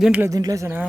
దీంట్లో దీంట్లో వేసానా?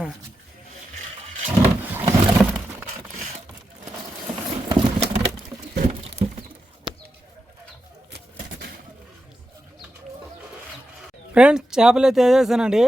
ఫ్రెండ్స్ చేపలు అయితే వేసేసానండి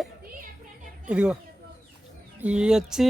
ఇదిగో ఇవి వచ్చి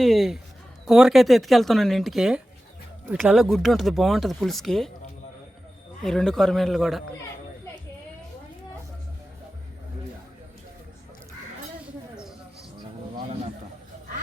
కూరకైతే ఎత్తుకెళ్తున్నాను ఇంటికి. వీటిలలో గుడ్డు ఉంటుంది బాగుంటుంది పులుసుకి. ఈ రెండు కొరమీనలు కూడా.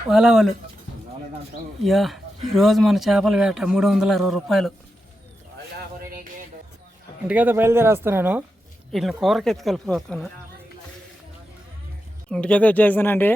వాళ్ళ వాళ్ళు యా ఈరోజు మన చేపల వేట మూడు వందల అరవై రూపాయలు. ఇంటికైతే బయలుదేరేస్తున్నాను. వీటిని కూరకి ఎత్తుకెళ్ళిపోతాను ఇంటికైతే వచ్చేసానండి.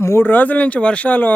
మూడు రోజుల నుంచి వర్షాలు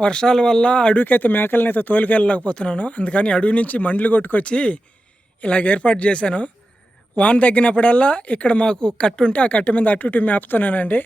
వర్షాల వల్ల అడవికైతే మేకలను అయితే తోలుకెళ్ళలేకపోతున్నాను. అందుకని అడవి నుంచి మండ్లు కొట్టుకొచ్చి ఇలాగ ఏర్పాటు చేశాను. వాన తగ్గినప్పుడల్లా ఇక్కడ మాకు కట్టు ఉంటే ఆ కట్టు మీద అటు ఇటు మేపుతున్నానండి.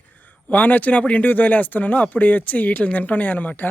వాన వచ్చినప్పుడు ఇంటికి తోలేస్తున్నాను అప్పుడు వచ్చి వీటిని తింటున్నాయి అనమాట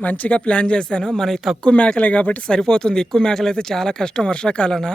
మంచిగా ప్లాన్ చేశాను. మనకి తక్కువ మేకలే కాబట్టి సరిపోతుంది. ఎక్కువ మేకలు అయితే చాలా కష్టం వర్షాకాలన.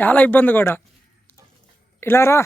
చాలా ఇబ్బంది కూడా. ఇలా రా.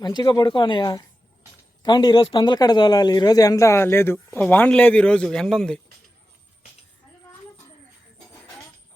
మంచిగా పడుకోనయ్యా కానీ ఈరోజు పందల కడ తోలాలి. ఈరోజు ఎండ లేదు. వాన లేదు ఈరోజు ఎండ ఉంది.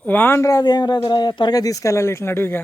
వాన రాదు ఏం రాదు రాయా త్వరగా తీసుకెళ్ళాలి ఇట్లా అడుగుగా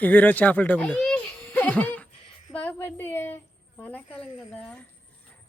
ఇవి చేపల డబ్బులు.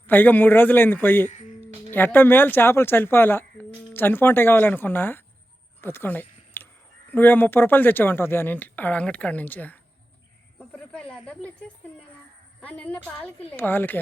పైగా మూడు రోజులైంది పోయి ఎట్టో మేలు చేపలు చనిపోవాలా చనిపోంటే కావాలనుకున్నా బతుకోండి నువ్వే ముప్పై రూపాయలు తెచ్చావంటావు దాని ఇంటి ఆ అంగటి కాడ నుంచి పాలకి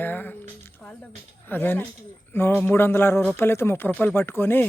అదే నువ్వు మూడు వందల అరవై రూపాయలు అయితే ముప్పై రూపాయలు పట్టుకొని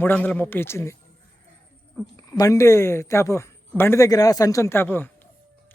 మూడు వందల ముప్పై ఇచ్చింది. బండి తేపు. బండి దగ్గర సంచం తేపు.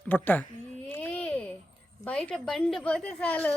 బుట్ట. బయట బండి పోతే చాలు.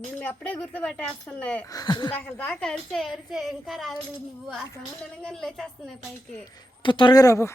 నిన్ను అప్పుడే గుర్తుపట్టేస్తున్నాయి. ఇందాక దాకా అరిచే అరిచే ఇంకా రాలేదు నువ్వు. ఆ సమయం తినగానే లేచేస్తున్నాయి పైకి. పో, త్వరగా రాబో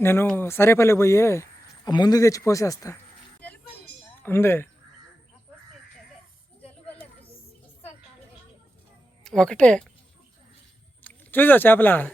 నేను సరేపల్లి పోయి ఆ ముందు తెచ్చి పోసేస్తా. ఉంది. ఒకటే. చూసా చేపల?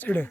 చూడు.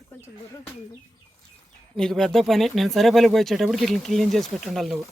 నీకు పెద్ద పని నేను సరేపల్లి పోయి వచ్చేటప్పటికి ఇట్లా క్లీన్ చేసి పెట్టుండాలి నువ్వు.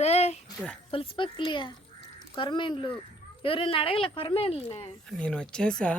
రే కొరమేన్లు. ఎవరైనా అడగలే నేను వచ్చేసా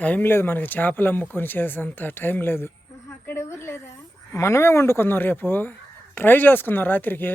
టైం లేదు మనకి చేపలు అమ్ముకొని చేసేంత టైం లేదు. అక్కడ ఎవరు లేరా? మనమే వండుకుందాం రేపు. ట్రై చేసుకుందాం రాత్రికి.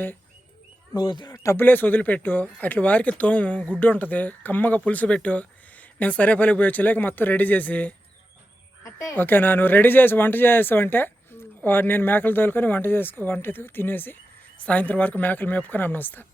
నువ్వు టబ్బులేసి వదిలిపెట్టు అట్లా వారికి తోము గుడ్డు ఉంటుంది కమ్మగా పులుసు పెట్టు. నేను సరేపల్లి పోయి వచ్చేలేక మొత్తం రెడీ చేసి. ఓకేనా నువ్వు రెడీ చేసి వంట చేసావంటే నేను మేకలు తోలుకొని వంట చేసుకో వంట తినేసి సాయంత్రం వరకు మేకలు మేపుకొని అన్న వస్తాను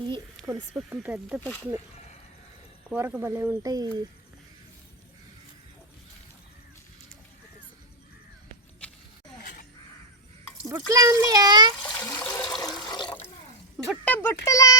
ఈ పులుసు పక్కలు పెద్ద పక్కలు కూరకు భలే ఉంటాయి. బుట్లా ఉంది బుట్ట బుట్టలో.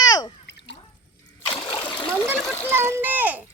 మందుల బుట్టలో ఉంది.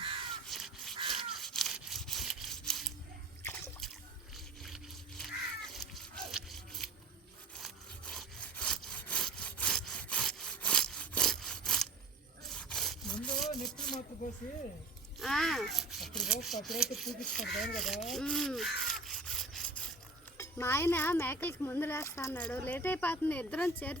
మా ఆయన మేకలకి మందులు వేస్తా అన్నాడు. లేట్ అయిపోతుంది ఇద్దరం చెర్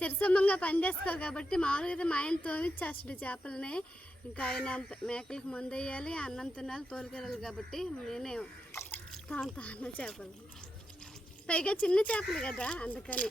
చెరసమ్మంగా పనిచేస్తారు కాబట్టి మామూలుగా అయితే మా ఆయన తోమిచ్చేస్తాడు చేపలని. ఇంకా ఆయన మేకలకి మందు వేయాలి అన్నం తినాలి తోలుకెళ్ళాలి కాబట్టి నేనే తాను చేపలు. పైగా చిన్న చేపలు కదా అందుకని.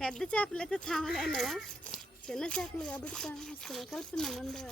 పెద్ద చేపలు అయితే తామలేను? చిన్న చేపలు కాబట్టి తామేస్తున్నాను కలుపుతున్నా ముందు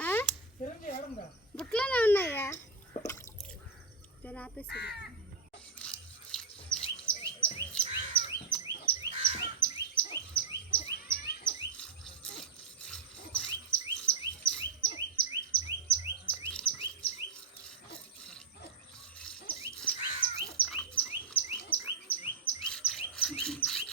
ఆ? బుట్టలోనే ఉన్నాయా నేను ఆపేసి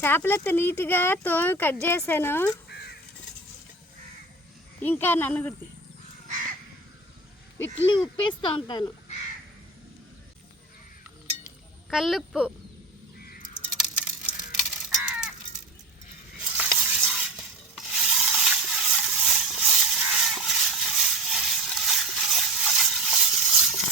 చేపలతో నీట్గా తోమి కట్ చేశాను. ఇంకా నన్నుగుద్ది వీటిని ఉప్పేస్తూ ఉంటాను. కల్లుప్పు.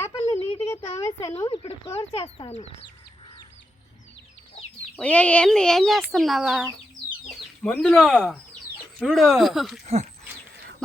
చేపల్ని నీట్గా తోమేశాను. ఇప్పుడు కూర చేస్తాను. ఓయే ఏంది? ఏం చేస్తున్నావా? మందులో చూడు.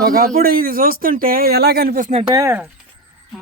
ఒకప్పుడు ఇది చూస్తుంటే ఎలా కనిపిస్తుంది అంటే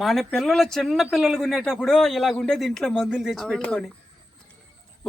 మన పిల్లలు చిన్న పిల్లలు ఉండేటప్పుడు ఇలాగ ఉండేది ఇంట్లో మందులు తెచ్చి పెట్టుకొని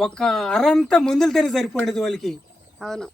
ఒక అరంతా మందులు తెరి సరిపోయేది వాళ్ళకి. అవును.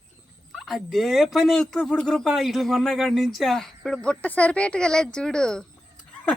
అదే పని ఇప్పుడు కృప ఇట్లా కొన్న కాడి నుంచి. ఇప్పుడు బుట్ట సరిపోయేట్టుగా లేదు చూడు.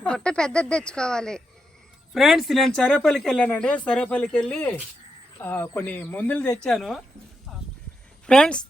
బుట్ట పెద్దది తెచ్చుకోవాలి. ఫ్రెండ్స్ నేను సరేపల్లికి వెళ్ళానండి. సరేపల్లికి వెళ్ళి కొన్ని మందులు తెచ్చాను. ఫ్రెండ్స్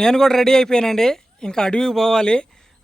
నేను కూడా రెడీ అయిపోయానండి. ఇంకా అడవికి పోవాలి.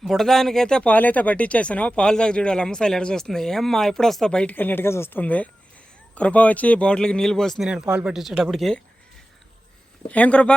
బుడదానికైతే పాలు అయితే పట్టించేసాను పాలు దాకా చూడాలి. అమ్మసాలు ఎడ చూస్తుంది? ఏమ్మా ఎప్పుడు వస్తావు? బయటకు అన్నిటిగా చూస్తుంది. కృప వచ్చి బాటిల్కి నీళ్ళు పోస్తుంది. నేను పాలు పట్టించేటప్పటికి ఏం కృప?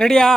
రెడీయా?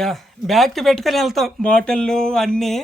యా బ్యాగ్కి పెట్టుకొని వెళ్తాం. బాటిళ్ళు పెట్టేస్తున్నా అన్ని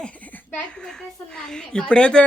ఇప్పుడైతే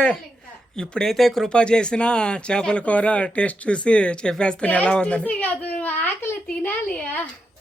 ఇప్పుడైతే కృప చేసిన చేపల కూర టేస్ట్ చూసి చెప్పేస్తాను ఎలా ఉందని. ఆకలి తినాలి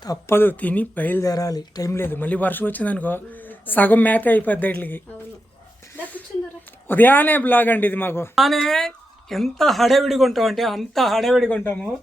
తప్పదు తిని బయలుదేరాలి. టైం లేదు. మళ్ళీ వర్షం వచ్చిందనుకో సగం మేత అయిపోద్ది వీటికి. ఉదయాన్నే బ్లాగ్ అండి ఇది మాకు. ఉదయాన్నే ఎంత హడావిడిగా ఉంటాం అంటే అంత హడావిడిగా ఉంటాము.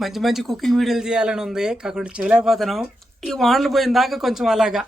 మంచి మంచి కుకింగ్ వీడియోలు చేయాలని ఉంది. కాకుండా చేయలేకపోతున్నాం. ఈ వానలు పోయిన దాకా కొంచెం అలాగా.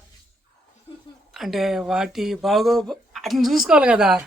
అంటే వాటి బాగో వాటిని చూసుకోవాలి కదా.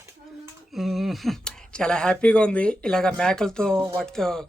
చాలా హ్యాపీగా ఉంది. ఇలాగ మేకలతో వాటితో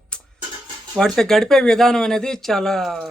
వాటితో గడిపే విధానం అనేది చాలా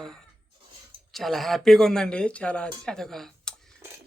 చాలా హ్యాపీగా ఉందండి. చాలా అదొక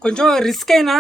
కొంచెం రిస్క్ అయినా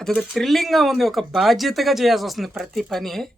అదొక థ్రిల్లింగ్గా ఉంది. ఒక బాధ్యతగా చేయాల్సి వస్తుంది ప్రతి పని.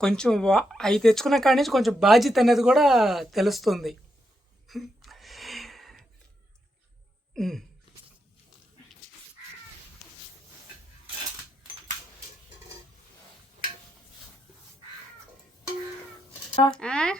కొంచెం వా- అవి తెచ్చుకున్న కాడి నుంచి కొంచెం బాధ్యత అనేది కూడా తెలుస్తుంది.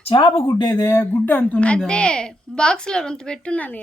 చేప గుడ్డేదే గుడ్డ అంటున్నది బాక్స్లో రొంత పెట్టున్నాను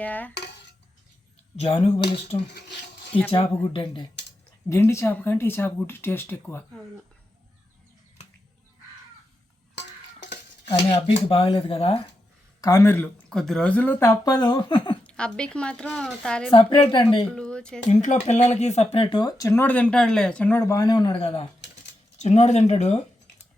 జానుకు బలి ఇష్టం. ఈ చేప గుడ్డ అంటే. గెండి చేప కంటే ఈ చేప గుడ్డ టేస్ట్ ఎక్కువ. కానీ అబ్బికి బాగలేదు కదా? కామెర్లు. కొద్ది రోజులు తప్పదు. అబ్బికి మాత్రం తారే సపరేట్ అండి. ఇంట్లో పిల్లలకి సపరేట్ చిన్నోడు తింటాడులే. చిన్నోడు బాగానే ఉన్నాడు కదా. చిన్నోడు తింటాడు.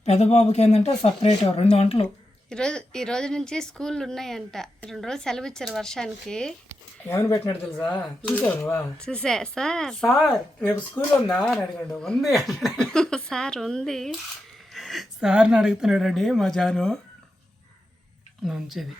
పెద్ద బాబుకి ఏంటంటే సపరేట్ రెండు వంటలు. ఈరోజు ఈ రోజు నుంచి స్కూళ్ళు ఉన్నాయంట. రెండు రోజులు సెలవు ఇచ్చారు వర్షానికి. ఏమని పెట్టినాడు తెలుసా? చూసావా? చూసా. సార్. సార్ రేపు స్కూల్ ఉందా అని అడిగాడు. ఉంది. సార్ ఉంది. సార్ని అడుగుతున్నాడండి మా జాను. మంచిది.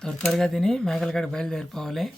త్వర త్వరగా తిని మేకల కాడ బయలుదేరిపోవాలి.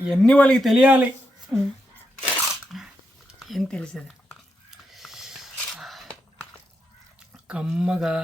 ఇవన్నీ వాళ్ళకి తెలియాలి. ఏం తెలిసేది? కమ్మగా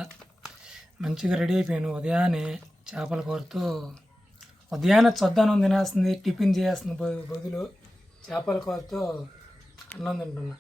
మంచిగా రెడీ అయిపోయాను. ఉదయాన్నే చేపల కూరతో ఉదయాన్నే చొద్దానం తినేస్తుంది టిఫిన్ చేస్తుంది బదులు చేపల కూరతో అన్నం తింటున్నా.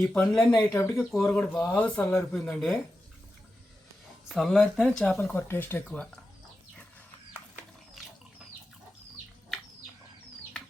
ఈ పండ్లన్నీ అయ్యేటప్పటికి కూర కూడా బాగా చల్లారిపోయిందండి. చల్లారితేనే చేపల కూర టేస్ట్ ఎక్కువ.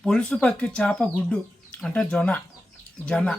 పులుసు పక్కి చేప గుడ్డు అంటే జొన జొన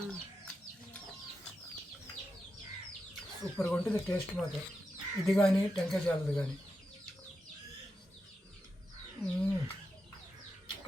సూపర్గా ఉంటుంది టేస్ట్ మాత్రం. ఇది కానీ టెంకాయ చాలదు కానీ.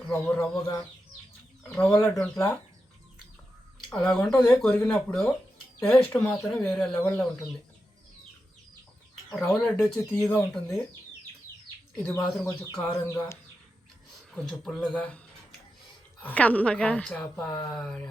రవ్వ రవ్వగా రవ్వ లడ్డు అలాగ ఉంటుంది. కొరిగినప్పుడు టేస్ట్ మాత్రం వేరే లెవెల్లో ఉంటుంది. రవ్వ లడ్డు వచ్చి తీయగా ఉంటుంది. ఇది మాత్రం కొంచెం కారంగా కొంచెం పుల్లగా కమ్మగా. చేప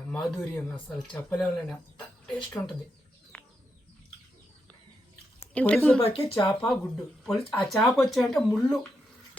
మాధుర్యం అసలు చెప్పలేములేండి అంత టేస్ట్ ఉంటుంది. పులుసు పక్కి చేప గుడ్డు. పులుసు ఆ చేప వచ్చాయంటే ముళ్ళు.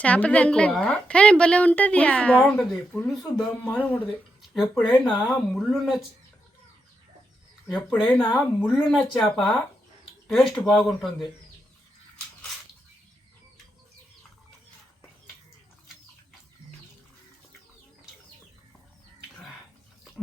చేప. కానీ భలే ఉంటుంది బాగుంటుంది. పులుసు బ్రహ్మాండం ఉంటుంది. ఎప్పుడైనా ముళ్ళున్న ఎప్పుడైనా ముళ్ళున్న చేప టేస్ట్ బాగుంటుంది.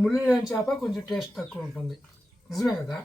ముళ్ళు లేని చేప కొంచెం టేస్ట్ తక్కువ ఉంటుంది. నిజమే కదా.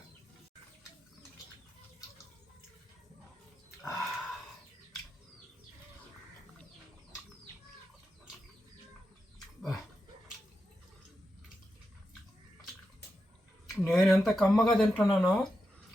నేను ఎంత కమ్మగా తింటున్నానో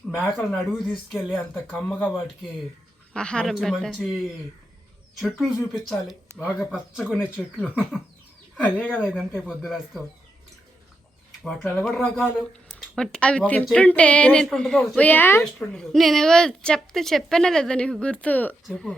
మేకలను అడుగు తీసుకెళ్ళి అంత కమ్మగా వాటికి మంచి మంచి చెట్లు చూపించాలి. బాగా పచ్చకునే చెట్లు. అదే కదా ఇదంటే పొద్దులేస్తాం వాటిలో కూడా రకాలు. ఒట్- అవి తింటుంటే నేను చెప్తే చెప్పానే లేదా నీకు గుర్తు? చెప్పు.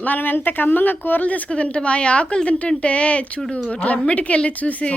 మనం ఎంత కమ్మంగా కూరలు చేసుకు తింటాం ఆ ఆకులు తింటుంటే చూడు అట్లా అమ్మిటికి వెళ్ళి చూసి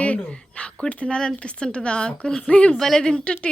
నాకు కూడా తినాలనిపిస్తుంటుంది ఆ ఆకులు. భలే తింటుంటే.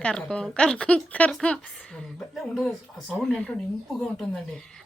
కరక కరక కరకం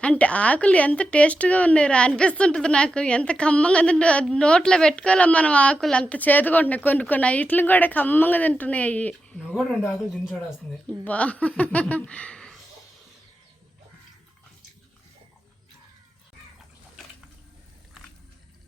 అంటే ఆకులు ఎంత టేస్ట్గా ఉన్నాయి అనిపిస్తుంటుంది నాకు. ఎంత కమ్మంగా తింటు నోట్లో పెట్టుకోవాలి మనం ఆకులు? అంత చేదుగా ఉంటున్నాయి కొన్ని కొన్ని ఇట్లు కూడా కమ్మంగా తింటున్నాయి అవి బా.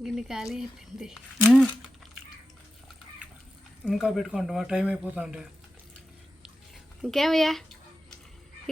గిన్నె ఖాళీ అయిపోయింది. ఇంకా పెట్టుకుంటావా? టైం అయిపోతుంటే. ఇంకేమయ్యా?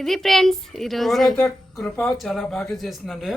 ఇది ఫ్రెండ్స్ ఈరోజు ఎవరైతే కృప చాలా బాగా చేసిందండి.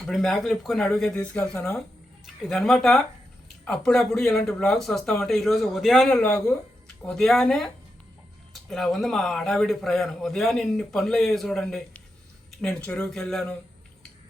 ఇప్పుడు మేకలు ఇప్పుకొని అడుగుకే తీసుకెళ్తాను. ఇదనమాట అప్పుడప్పుడు ఇలాంటి బ్లాగ్స్ వస్తామంటే ఈరోజు ఉదయాన్నే బ్లాగు ఉదయాన్నే ఇలా ఉంది మా అడావిడి ప్రయాణం. ఉదయాన్నే ఇన్ని పనులు చూడండి. నేను చెరువుకి వెళ్ళాను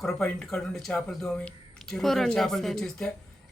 కృప ఇంటికాడ ఉండి చేపలు దోమి చెరువుకి చేపలు తెచ్చిస్తే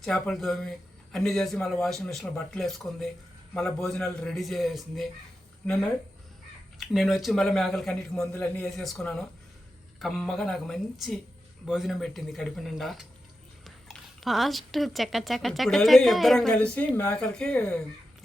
చేపలు దోమి అన్నీ చేసి మళ్ళీ వాషింగ్ మిషన్లో బట్టలు వేసుకుంది మళ్ళీ భోజనాలు రెడీ చేసేసింది నేను నేను వచ్చి మళ్ళీ మేకలకి అన్నిటికి మందులు అన్నీ వేసేసుకున్నాను. కమ్మగా నాకు మంచి భోజనం పెట్టింది కడుపు నిండా. ఫాస్ట్ చక్క చక్క చక్క ఇద్దరం కలిసి మేకలకి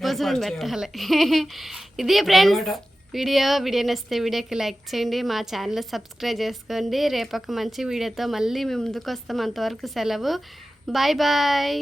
భోజనం. పెట్టాలి. ఇది ఫ్రెండ్స్. వీడియో వీడియో నచ్చితే వీడియోకి లైక్ చేయండి మా ఛానల్ సబ్స్క్రైబ్ చేసుకోండి. రేపు ఒక మంచి వీడియోతో మళ్ళీ మేము ముందుకు వస్తాం. అంతవరకు సెలవు. Bye bye.